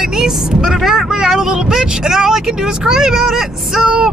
my niece, but apparently I'm a little bitch and all I can do is cry about it. So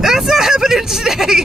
that's not happening today.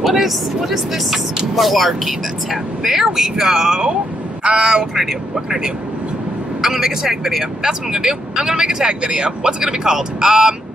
What is what is this malarkey that's happening? There we go. Uh, what can I do? What can I do? I'm gonna make a tag video. That's what I'm gonna do. I'm gonna make a tag video. What's it gonna be called? Um,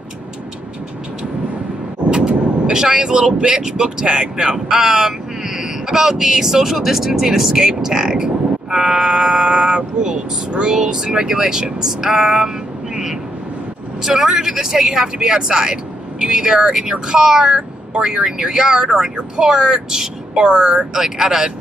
Shyanne's little bitch book tag. No. Um, hmm. About the social distancing escape tag. Uh, rules, rules and regulations. Um, hmm. So in order to do this tag, you have to be outside. You either are in your car, or you're in your yard, or on your porch, or like at a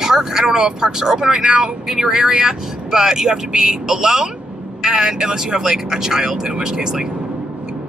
park. I don't know if parks are open right now in your area, but you have to be alone, and unless you have like a child, in which case like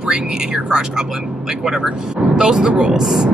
bring your crotch goblin, like whatever. Those are the rules.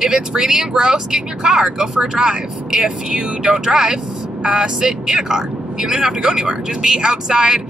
If it's rainy and gross, get in your car, go for a drive. If you don't drive, uh, sit in a car. You don't have to go anywhere. Just be outside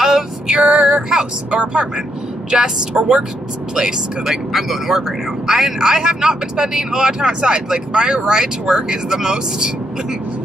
of your house or apartment, just or workplace. Because like I'm going to work right now. I I have not been spending a lot of time outside. Like my ride to work is the most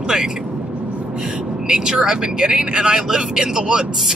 like nature I've been getting, and I live in the woods.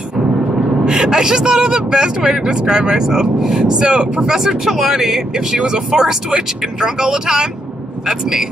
I just thought of the best way to describe myself. So, Professor Trelawney, if she was a forest witch and drunk all the time, that's me.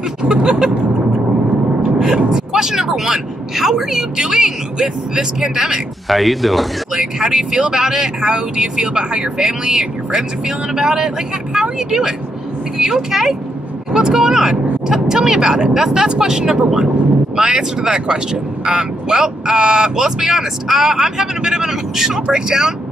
Question number one How are you doing with this pandemic? How you doing? Like, how do you feel about it? How do you feel about how your family and your friends are feeling about it? Like, how, are you doing? Like, are you okay? Like what's going on? T- tell me about it. That's that's question number one. My answer to that question. Um, well, uh, well, let's be honest. Uh, I'm having a bit of an emotional breakdown.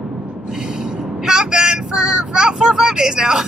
Have been for about four or five days now.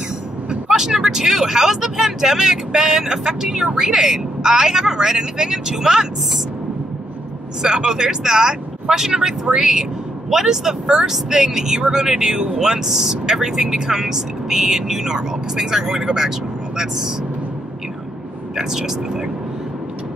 question number two: How has the pandemic been affecting your reading? I haven't read anything in two months. So there's that. Question number three: What is the first thing that you are going to do once everything becomes the new normal? Because things aren't going to go back to normal. That's, you know, that's just the thing.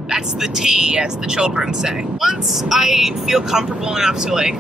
That's the T, as the children say. Once I feel comfortable enough to, like,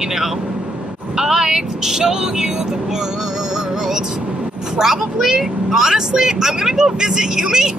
you know, I can show you the world. Probably, honestly, I'm gonna go visit Yumi.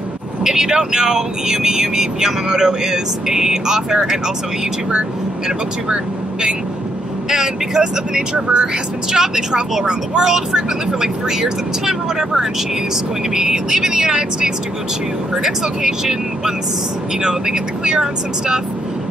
If you don't know, Yumi Yumi Yamamoto is a author and also a YouTuber and a booktuber thing. And because of the nature of her husband's job, they travel around the world frequently for like three years at a time or whatever. And she's going to be leaving the United States to go to her next location once, you know, they get the clear on some stuff.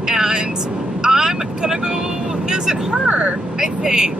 And I'm gonna go visit her, I think.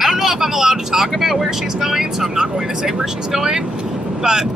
I don't know if I'm allowed to talk about where she's going, so I'm not going to say where she's going. But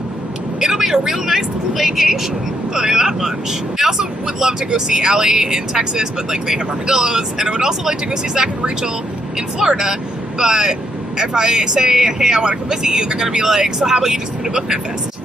it'll be a real nice little vacation. Tell you that much. I also would love to go see Allie in Texas, but like they have armadillos, and I would also like to go see Zach and Rachel in Florida. But if I say, hey, I want to come visit you, they're gonna be like, so how about you just come to Booknet Fest?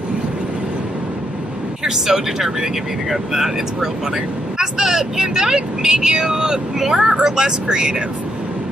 You're so determined to get me to go to that. It's real funny. Has the pandemic made you more or less creative?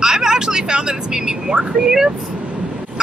I've actually found that it's made me more creative.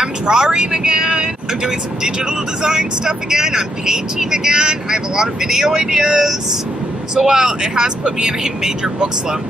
I'm drawing again. I'm doing some digital design stuff again. I'm painting again. I have a lot of video ideas. So while it has put me in a major book slump,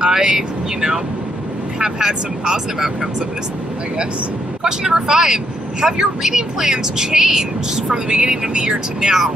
I, you know, have had some positive outcomes of this, I guess. Question number five Have your reading plans changed from the beginning of the year to now?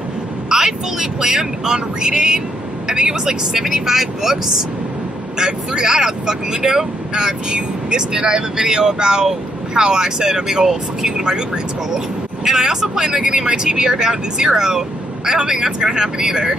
I fully planned on reading, I think it was like 75 books. I threw that out the fucking window. Uh, if you missed it, I have a video about how I said a big old fuck you to my Goodreads goal. And I also plan on getting my TBR down to zero. I don't think that's gonna happen either.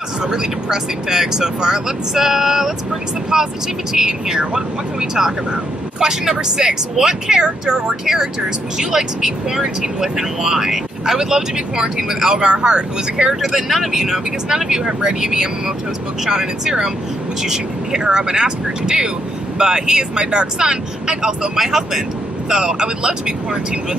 This is a really depressing tag so far. Let's uh let's bring some positivity in here. What what can we talk about? Question number six. What character or characters would you like to be quarantined with and why? I would love to be quarantined with Algar Hart, who is a character that none of you know because none of you have read Yumi Yamamoto's book Shonen and Serum, which you should hit her up and ask her to do. But he is my dark son and also my husband. So I would love to be quarantined with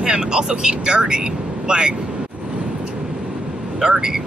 him. Also, he's dirty. Like, dirty.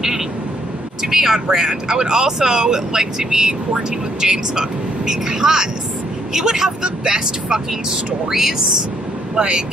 Mm. To be on brand, I would also like to be quarantined with James Hook because he would have the best fucking stories. Like,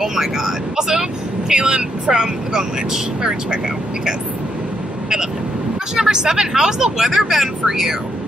oh my god. Also, Kalen from The Bone Witch Rin Chupeco because I love him. Question number seven How's the weather been for you?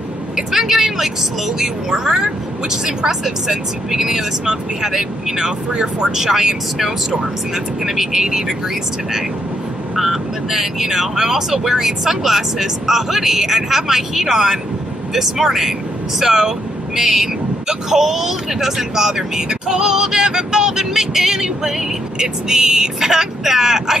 It's been getting like slowly warmer, which is impressive since the beginning of this month we had a you know three or four giant snowstorms, and that's going to be 80 degrees today. Um, but then you know I'm also wearing sunglasses, a hoodie, and have my heat on this morning. So Maine, the cold it doesn't bother me. The cold never bothered me anyway. It's the fact that I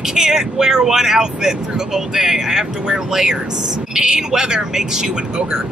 can't wear one outfit through the whole day. I have to wear layers. Maine weather makes you an ogre.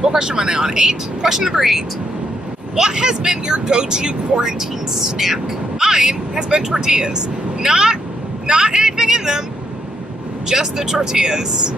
What question am I on? Eight? Question number eight. What has been your go-to quarantine snack? Mine has been tortillas. Not not anything in them. Just the tortillas.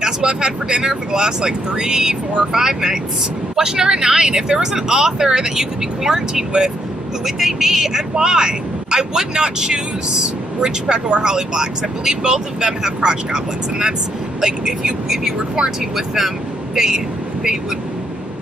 That's what I've had for dinner for the last like three, four, five nights. Question number nine. If there was an author that you could be quarantined with, who would they be and why? I would not choose Rin Chupeco or Holly Black because I believe both of them have crotch goblins, and that's like if you if you were quarantined with them, they they would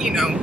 you know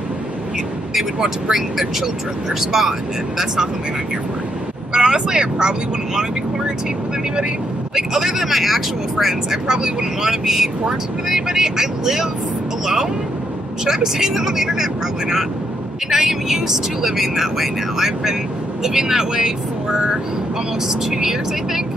they would want to bring their children, their spawn, and that's not something I'm here for. But honestly, I probably wouldn't want to be quarantined with anybody. Like other than my actual friends, I probably wouldn't want to be quarantined with anybody. I live alone. Should I be saying that on the internet? Probably not. And I am used to living that way now. I've been living that way for almost two years, I think.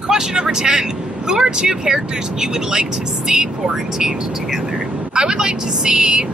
Question number 10 Who are two characters you would like to see quarantined together? I would like to see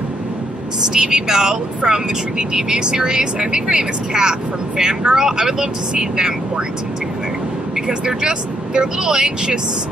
Stevie Bell from the Truly Devious series, and I think her name is Cath from Fangirl. I would love to see them quarantined together because they're just they're little anxious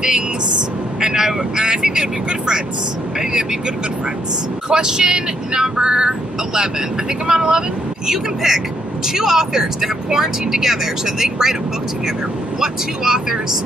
things, and I and I think they would be good friends. I think they'd be good good friends. Question number eleven. I think I'm on eleven. You can pick two authors to have quarantined together so they write a book together. What two authors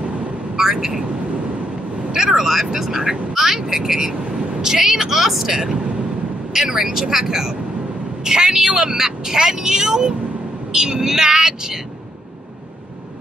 are they? Dead or alive, doesn't matter. I'm picking Jane Austen and Rin Chupeco. Can you ima- can you imagine?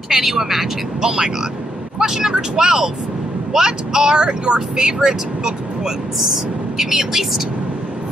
Can you imagine? Oh my god. Question number 12. What are your favorite book quotes? Give me at least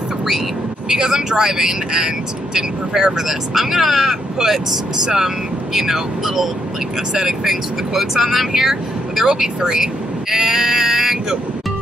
3 because I'm driving and didn't prepare for this. I'm to put some, you know, little like aesthetic things with the quotes on them here, but there will be 3. And go.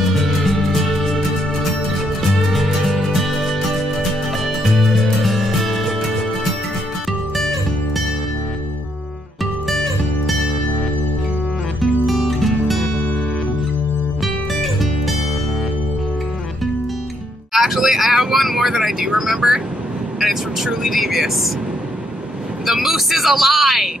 Actually, I have one more that I do remember, and it's from Truly Devious. The moose is a lie!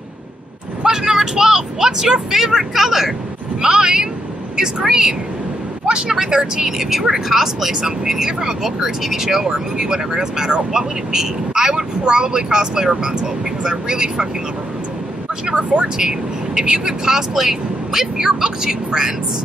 Question number 12 What's your favorite color? Mine is green. Question number 13 If you were to cosplay something, either from a book or a TV show or a movie, whatever, it doesn't matter, what would it be? I would probably cosplay Rapunzel because I really fucking love Rapunzel. Question number 14 If you could cosplay with your booktube friends,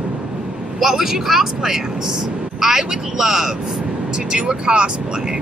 what would you cosplay as? I would love to do a cosplay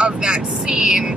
of that scene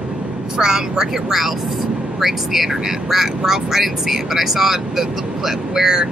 from Wreck It Ralph Breaks the Internet. Ra- Ralph, I didn't see it, but I saw the little clip where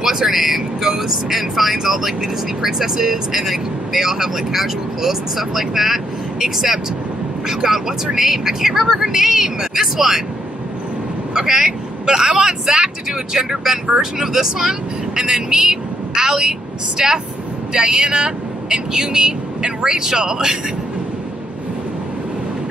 what's her name goes and finds all like the Disney princesses and like they all have like casual clothes and stuff like that. Except, oh god, what's her name? I can't remember her name. This one. Okay? But I want Zach to do a gender bent version of this one, and then me, Allie, Steph, Diana, and Yumi and Rachel.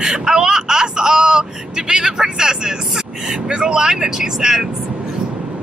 I want us all to be the princesses. There's a line that she says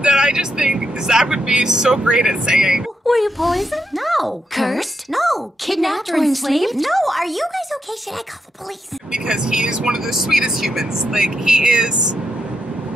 that I just think Zach would be so great at saying. Were you poisoned? No. Cursed? No. Kidnapped or enslaved? No. Are you guys okay? Should I call the police? because he is one of the sweetest humans. Like he is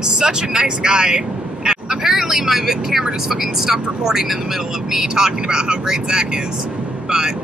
such a nice guy. And apparently, my camera just fucking stopped recording in the middle of me talking about how great Zach is. But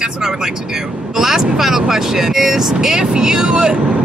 that's what I would like to do. The last and final question is if you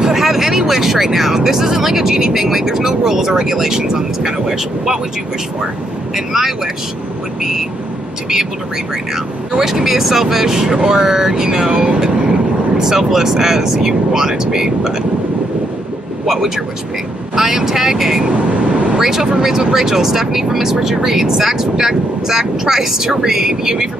could have any wish right now, this isn't like a genie thing, like there's no rules or regulations on this kind of wish. What would you wish for? And my wish would be to be able to read right now. Your wish can be as selfish or, you know, selfless as you want it to be, but what would your wish be? I am tagging Rachel from Reads with Rachel, Stephanie from Miss Richard Reads, Zach from Jack, Zach Tries to Read, Yumi from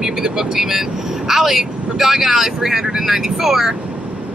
Yumi the Book Demon, Ali from Dog and Ali 394. Uh,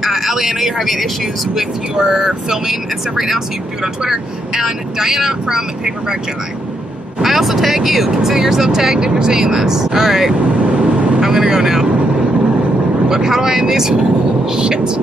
I know you're having issues with your filming and stuff right now, so you can do it on Twitter. And Diana from Paperback Jedi. I also tag you. Consider yourself tagged if you're seeing this. All right, I'm gonna go now. But how do I end these? Shit.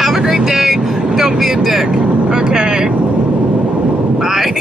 Have a great day. Don't be a dick. Okay. Bye.